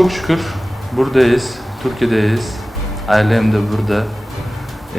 çok şükür buradayız, Türkiye'deyiz. Ailem de burada.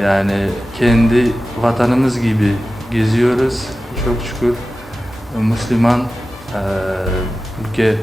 Yani kendi vatanımız gibi geziyoruz. Çok şükür Müslüman eee, ülke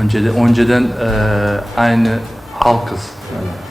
önceden, önceden eee, aynı halkız.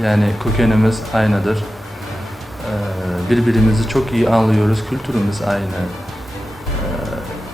Yani kökenimiz aynıdır. Eee, birbirimizi çok iyi anlıyoruz. Kültürümüz aynı. Eee,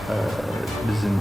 eee, bizim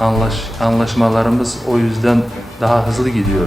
anlaş, anlaşmalarımız o yüzden daha hızlı gidiyor.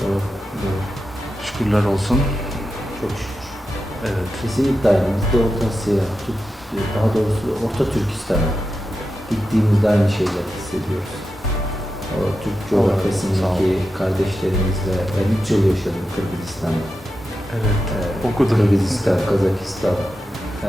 Doğru, doğru. Şükürler olsun. Çok şükür. Evet. Kesinlikle aynı. Biz de Orta Türk- daha doğrusu Orta Türkistan'a gittiğimizde aynı şeyler hissediyoruz. O Türk coğrafyasındaki kardeşlerimizle, ben 3 yıl yaşadım Kırgızistan'da. Evet. Ee, Okudum. Kırgızistan, Kazakistan, ee,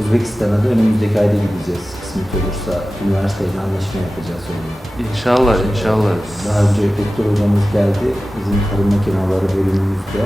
Özbekistan'a da önümüzdeki ayda gideceğiz. Kısmet olursa üniversiteyle anlaşma yapacağız onunla. İnşallah, inşallah. Daha önce Bektor hocamız geldi. Bizim tarım makineleri bölümümüzde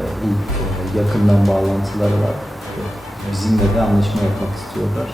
e, ilk e, yakından bağlantıları var. E, Bizimle de anlaşma yapmak istiyorlar.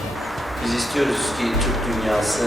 Biz istiyoruz ki Türk dünyası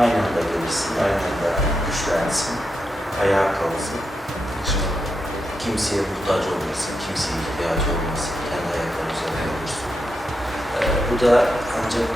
aynı anda gelişsin, aynı anda güçlensin, ayağa kalksın. Kimseye muhtaç olmasın, kimseye ihtiyacı olmasın, kendi ayakları da ancak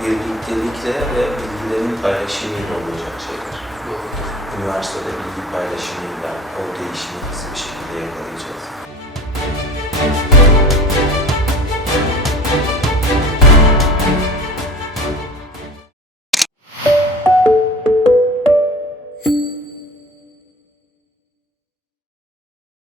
birliktelikle ve bilgilerin paylaşımıyla olacak şeyler. Üniversitede bilgi paylaşımıyla o değişimi hızlı bir şekilde yakalayacağız.